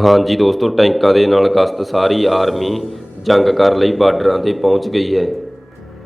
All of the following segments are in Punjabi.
ਹਾਂਜੀ ਦੋਸਤੋ, ਟੈਂਕਾਂ ਦੇ ਨਾਲ ਗਸਤ ਸਾਰੀ ਆਰਮੀ ਜੰਗ ਕਰ ਲਈ, ਬਾਰਡਰਾਂ ਤੇ ਪਹੁੰਚ ਗਈ ਹੈ।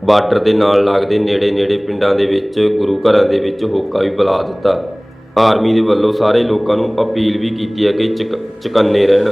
ਬਾਰਡਰ ਦੇ ਨਾਲ ਲੱਗਦੇ ਨੇੜੇ ਨੇੜੇ ਪਿੰਡਾਂ ਦੇ ਵਿੱਚ, ਗੁਰੂ ਘਰਾਂ ਦੇ ਵਿੱਚ ਹੋਕਾ ਵੀ ਬੁਲਾ ਦਿੱਤਾ। ਆਰਮੀ ਦੇ ਵੱਲੋਂ ਸਾਰੇ ਲੋਕਾਂ ਨੂੰ ਅਪੀਲ ਵੀ ਕੀਤੀ ਹੈ ਕਿ ਚਕ- ਚੁਕੰਨੇ ਰਹਿਣ।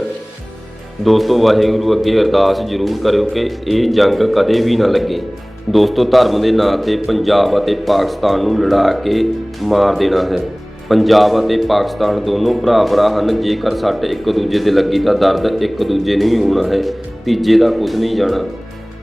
ਦੋਸਤੋ, ਵਾਹਿਗੁਰੂ ਅੱਗੇ ਅਰਦਾਸ ਜ਼ਰੂਰ ਕਰਿਓ ਕਿ ਇਹ ਜੰਗ ਕਦੇ ਵੀ ਨਾ ਲੱਗੇ। ਦੋਸਤੋ, ਧਰਮ ਦੇ ਨਾਂ ਤੇ ਪੰਜਾਬ ਅਤੇ ਪਾਕਿਸਤਾਨ ਨੂੰ ਲੜਾ ਕੇ ਮਾਰ ਦੇਣਾ ਹੈ। ਪੰਜਾਬ ਅਤੇ ਪਾਕਿਸਤਾਨ ਦੋਨੋਂ ਭਰਾ ਭਰਾ ਹਨ। ਜੇਕਰ ਸੱਟ ਇੱਕ ਦੂਜੇ ਤੇ ਲੱਗੀ ਤਾਂ ਦਰਦ ਇੱਕ ਦੂਜੇ ਨੂੰ ਹੀ ਹੋਣਾ ਹੈ। ਤੀਜੇ ਦਾ ਕੁਝ ਨਹੀਂ ਜਾਣਾ।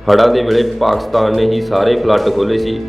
ਹੜ੍ਹਾਂ ਦੇ ਵੇਲੇ ਪਾਕਿਸਤਾਨ ਨੇ ਹੀ ਸਾਰੇ ਫਲੱਡ ਖੋਲੇ ਸੀ,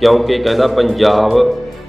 ਕਿਉਂਕਿ ਕਹਿੰਦਾ ਪੰਜਾਬ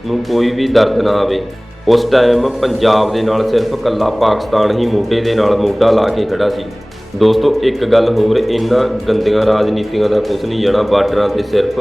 ਨੂੰ ਕੋਈ ਵੀ ਦਰਦ ਨਾ ਆਵੇ। ਉਸ ਟਾਈਮ ਪੰਜਾਬ ਦੇ ਨਾਲ ਸਿਰਫ ਕੱਲਾ ਪਾਕਿਸਤਾਨ ਹੀ ਮੋਢੇ ਦੇ ਨਾਲ ਮੋਢਾ ਲਾ ਕੇ ਖੜਾ ਸੀ। ਦੋਸਤੋ, ਇੱਕ ਗੱਲ ਹੋਰ, ਇਹਨਾਂ ਗੰਦੀਆਂ ਰਾਜਨੀਤੀਆਂ ਦਾ ਕੁਝ ਨਹੀਂ ਜਾਣਾ। ਬਾਰਡਰਾਂ ਤੇ ਸਿਰਫ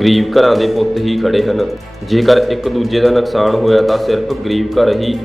ਗਰੀਬ ਘਰਾਂ ਦੇ ਪੁੱਤ ਹੀ ਖੜੇ ਹਨ। ਜੇਕਰ ਇੱਕ ਦੂਜੇ ਦਾ ਨੁਕਸਾਨ ਹੋਇਆ ਤਾਂ ਸਿਰਫ ਗਰੀਬ ਘਰ ਹੀ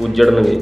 ਉਜੜਨਗੇ।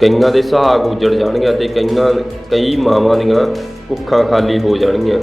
ਕਈਆਂ ਦੇ ਸੁਹਾਗ ਉਜੜ ਜਾਣਗੇ ਅਤੇ ਕਈਆਂ, ਕਈ ਮਾਵਾਂ ਦੀਆਂ ਕੁੱਖਾਂ ਖਾਲੀ ਹੋ ਜਾਣਗੀਆਂ।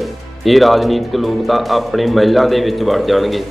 ਇਹ ਰਾਜਨੀਤਿਕ ਲੋਕ ਤਾਂ ਆਪਣੇ ਮਹਿਲਾਂ ਦੇ ਵਿੱਚ ਵੜ ਜਾਣਗੇ।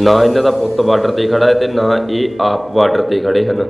ਨਾ ਇਹਨਾਂ ਦਾ ਪੁੱਤ ਬਾਰਡਰ ਤੇ ਖੜਾ ਹੈ ਤੇ ਨਾ ਇਹ ਆਪ ਬਾਰਡਰ ਤੇ ਖੜੇ ਹਨ।